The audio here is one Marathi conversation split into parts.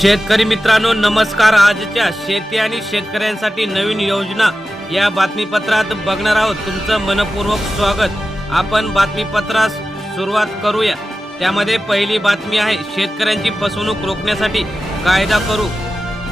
शेतकरी मित्रांनो नमस्कार. आजच्या शेती आणि शेतकऱ्यांसाठी नवीन योजना या बातमीपत्रात बघणार आहोत. तुमचं मनपूर्वक स्वागत. आपण बातमीपत्रास सुरुवात करूया. त्यामध्ये पहिली बातमी आहे शेतकऱ्यांची फसवणूक रोखण्यासाठी कायदा करू.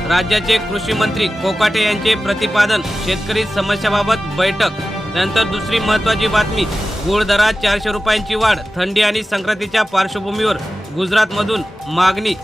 राज्याचे कृषी मंत्री कोकाटे यांचे प्रतिपादन शेतकरी समस्याबाबत बैठक. नंतर दुसरी महत्त्वाची बातमी गुळ दरात चारशे रुपयांची वाढ थंडी आणि संक्रांतीच्या पार्श्वभूमीवर गुजरातमधून मागणी.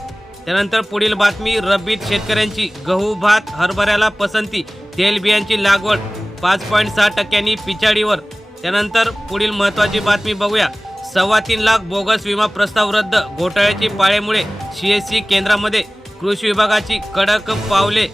त्यानंतर पुढील बातमी रब्बीत शेतकऱ्यांची गहू भात हरभऱ्याला पसंती तेलबियांची लागवड पाच पॉईंट सहा टक्क्यांनी पिछाडीवर. त्यानंतर पुढील महत्त्वाची बातमी बघूया. सव्वा तीन लाख बोगस विमा प्रस्ताव रद्द घोटाळ्याची पाळेमुळे सीएससी केंद्रामध्ये कृषी विभागाची कडक पावले.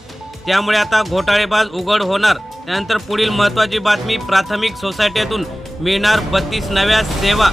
त्यामुळे आता घोटाळेबाज उघड होणार. त्यानंतर पुढील महत्त्वाची बातमी प्राथमिक सोसायटीतून मिळणार बत्तीस नव्या सेवा.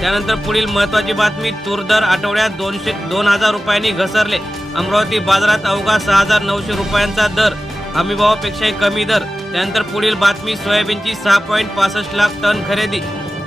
त्यानंतर पुढील महत्त्वाची बातमी तूर दर आठवड्यात दोनशे दोन हजार रुपयांनी घसरले. अमरावती बाजारात अवघा सहा हजार नऊशे रुपयांचा दर हमीभावापेक्षाही कमी दर. त्यानंतर पुढील बातमी सोयाबीनची सहा पॉईंट पासष्ट लाख टन खरेदी.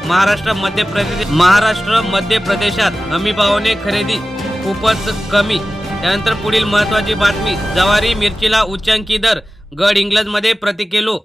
महाराष्ट्र मध्य प्रदेश महाराष्ट्र मध्य प्रदेशात हमीभावाने खरेदी खूपच कमी. त्यानंतर पुढील महत्त्वाची बातमी जवारी मिरचीला उच्चांकी दर गड इंग्लजमध्ये प्रति किलो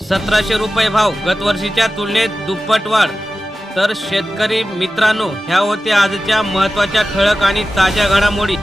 सतराशे रुपये भाव. गतवर्षीच्या तुलनेत दुप्पट वाढ. तर शेतकरी मित्रांनो ह्या होत्या आजच्या महत्त्वाच्या ठळक आणि ताज्या घडामोडी.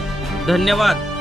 धन्यवाद.